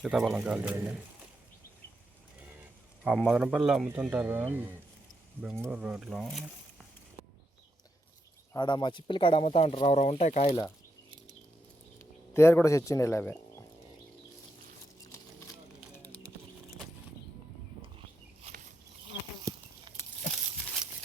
సీతాఫలం కాయలు చూడండి. ఆ మదనపల్లి అమ్ముతుంటారు బెంగళూరు రోడ్లో. ఆడ మా చిప్పిలి కాడ అమ్ముతా ఉంటారు. రవ ఉంటాయి కాయలు. తేరు కూడా తెచ్చిండే అవి.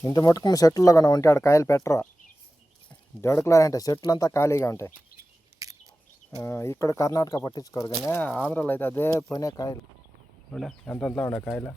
ఇంత మటుకు మీ చెట్లలో ఉంటే ఆడ కాయలు పెట్టరా? దొడకలారంటే అంటే చెట్లు అంతా ఖాళీగా ఉంటాయి. ఇక్కడ కర్ణాటక పట్టించుకోరు కానీ ఆంధ్రాలో అయితే అదే పనే కాయలు. ఉండే? ఎంత ఉండే కాయలు?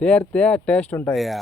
తేరితే టేస్ట్ ఉంటాయా?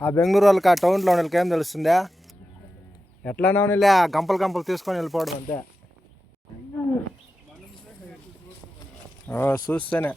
ఆ బెంగళూరు వాళ్ళకి ఆ టౌన్లో ఉన్న వాళ్ళకి ఏం తెలుస్తుందా? ఎట్లానే ఉన్నలే ఆ గంపలు గంపలు తీసుకొని వెళ్ళిపోవడం అంతే. చూస్తేనే.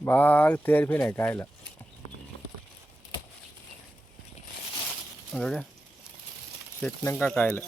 బాగా తేరిపోయినాయి కాయలు. చూడు కాయలు.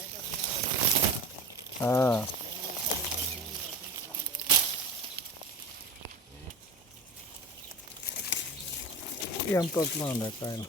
ఎంత వస్తున్నా కాయలు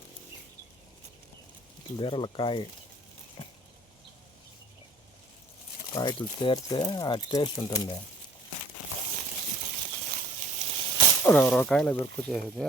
ఇట్లా ధరల కాయ కాయ. ఇట్లా తేరితే ఆ టేస్ట్ ఉంటుంది. రవ కాయలు బిరుపు చేసేది.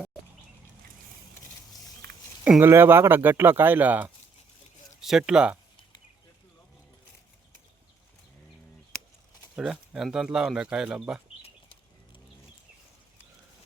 ఇంక లేవా అక్కడ గట్లో కాయలు? చెట్లు? చూడా ఎంతంతలా ఉన్నాయి కాయలు అబ్బా.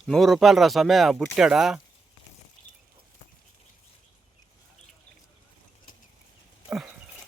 నూరు రూపాయలు రా సమయ బుట్టాడా?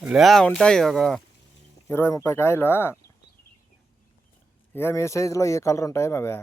లే ఉంటాయి ఒక ఇరవై ముప్పై కాయలు. ఏం ఏ సైజులో ఏ కలర్ ఉంటాయి అవి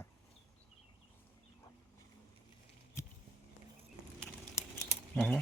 మ్మ్.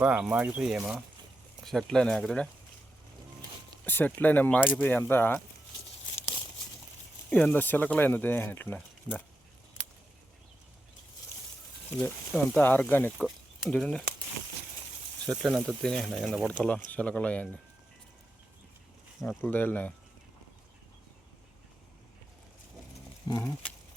అబ్బా మాగిపోయేమో షర్ట్లైనా అక్కడ షర్ట్లైనా మాగిపోయి ఎంత ఎంత చిలకలైనది ఎట్లా ఇదా అంతా ఆర్గానిక్. చూడండి. చెట్లను అంతా తినేసినా ఎంత ఉడతలో చిలకలో అయింది అట్లా తేలినాయి.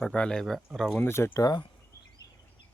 అంతా ఇంత కాయలు రవ్వ ఉంది చెట్టు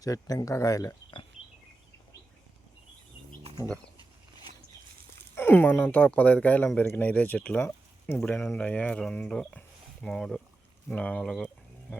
చెట్టు ఇంకా కాయలే. మనంతా పదహైదు కాయలు పెరిగినాయి ఇదే చెట్లు ఇప్పుడు ఎన్ని ఉన్నాయా రెండు మూడు నాలుగు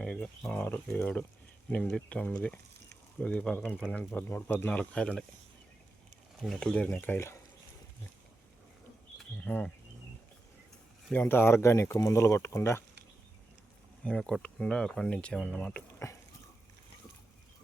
ఐదు ఆరు ఏడు ఎనిమిది తొమ్మిది పది పదకొండు పన్నెండు పదమూడు పద్నాలుగు కాయలు ఉన్నాయి. నెట్లు జరిగినాయి కాయలు. ఇవంతా ఇదంతా ఆర్గానిక్ ముందలు కొట్టకుండా మేమే కొట్టకుండా పండించామన్నమాట.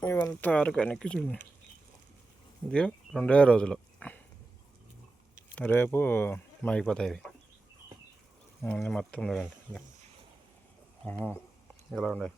ఇవంతా ఆర్గానిక్ చూడండి. ఇది రెండే రోజులు. రేపు మాగిపోతాయి ఇవి. మొత్తం చూడండి. ఇలా ఉన్నాయి?